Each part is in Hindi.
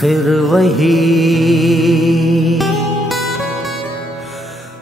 फिर वही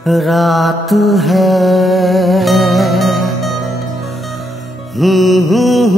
रात है हम्म, हम्म,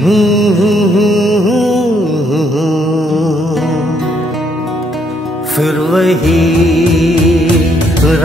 हम्म, हम्म, फिर वही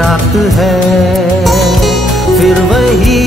रात है, फिर वही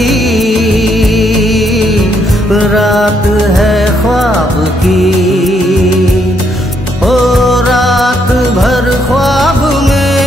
रात है ख्वाब की। रात भर ख्वाब में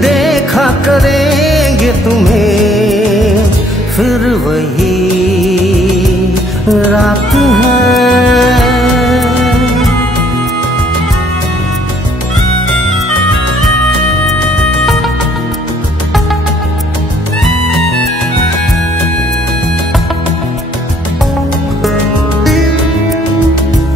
देखा करेंगे तुम्हें।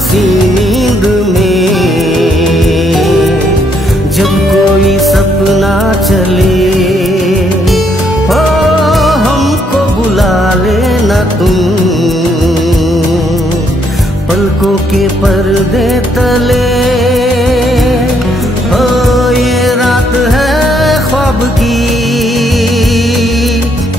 सी नींद में जब कोई सपना चले, हो हमको बुला लेना तुम। पलकों के पर्दे तले, हो ये रात है ख्वाब की।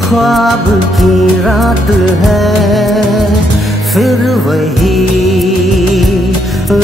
ख्वाब की रात है, फिर वही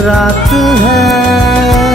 रात है।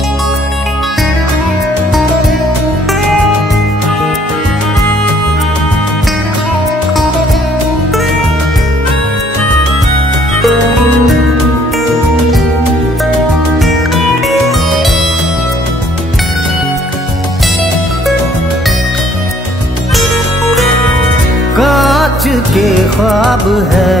कांच के ख्वाब है।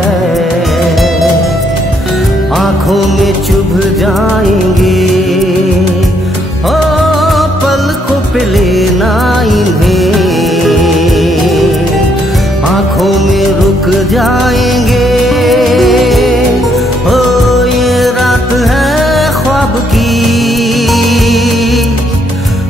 आँखों में चुभ जाएँगे। ओ, पलकों पे लेना इन्हें। आँखों में रुक जाएँगे। ओ, ये रात है ख्वाब की।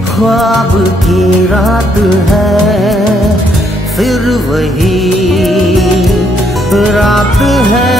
ख्वाब की रात है। फिर वही। रात है